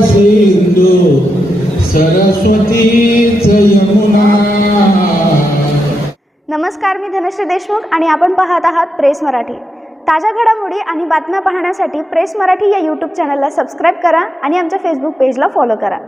सिंधू सरस्वतीच यमुना. नमस्कार मी धनश्री देशमुख आणि आपण पाहत आहात प्रेस मराठी. ताज्या घडामोडी आणि बातम्या पाहण्यासाठी प्रेस मराठी या यूट्यूब चॅनलला सबस्क्राईब करा आणि आमच्या फेसबुक पेजला फॉलो करा.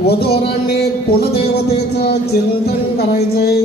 वधूवरांनी कुलदेवतेचं चिंतन करायचंय.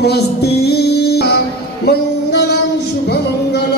स्वस्ती मंगलम शुभमङ्गल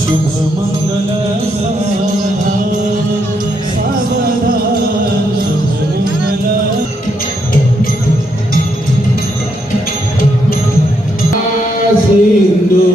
शुभमंगल। सावधान शुभमंगल सिंधू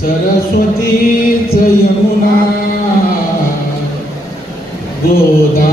सरस्वतीच यमुना। गोदा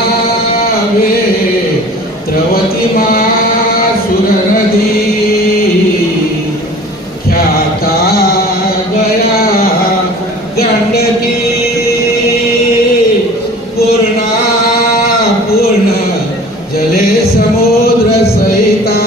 जले समुद्र सहिता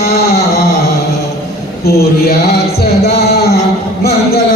पुर्या सदा मंगल